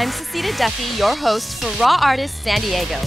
I'm Cecita Duffy, your host for Raw Artist San Diego.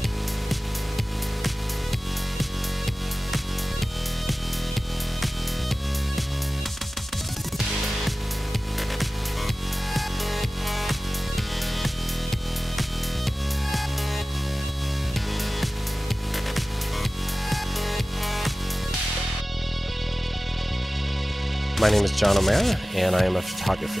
My name is John O'Mara, and I am a photographer.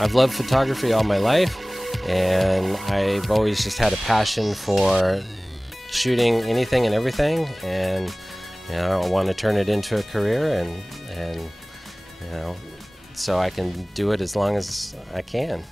I've loved photography all my life, and I've always just had a passion for shooting anything and everything, and you know, I want to turn it into a career, and and you know, so I can do it as long as I can.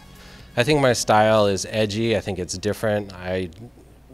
I think my style is edgy. I think it's different. I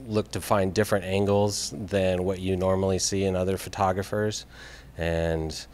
look to find different angles than what you normally see in other photographers, and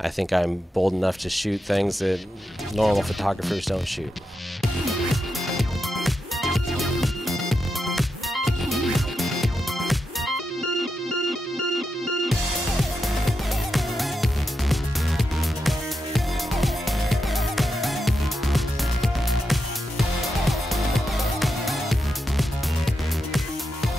I think I'm bold enough to shoot things that normal photographers don't shoot.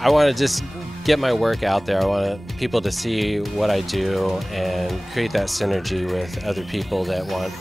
I want to just get my work out there. I want people to see what I do and create that synergy with other people that want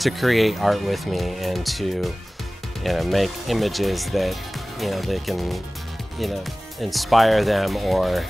to create art with me and to you know make images that you know they can you know inspire them or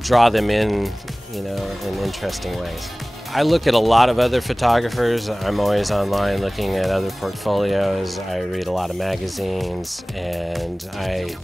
draw them in you know in interesting ways. I look at a lot of other photographers. I'm always online looking at other portfolios. I read a lot of magazines and I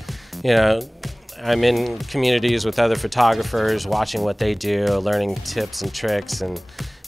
you know I'm in communities with other photographers, watching what they do, learning tips and tricks, and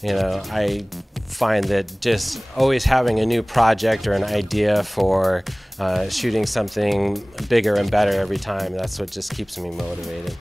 you know, I find that just always having a new project or an idea for uh, shooting something bigger and better every time, that's what just keeps me motivated.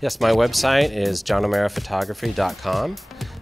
Yes, my website is johnomaraphotography.com,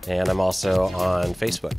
and I'm also on Facebook.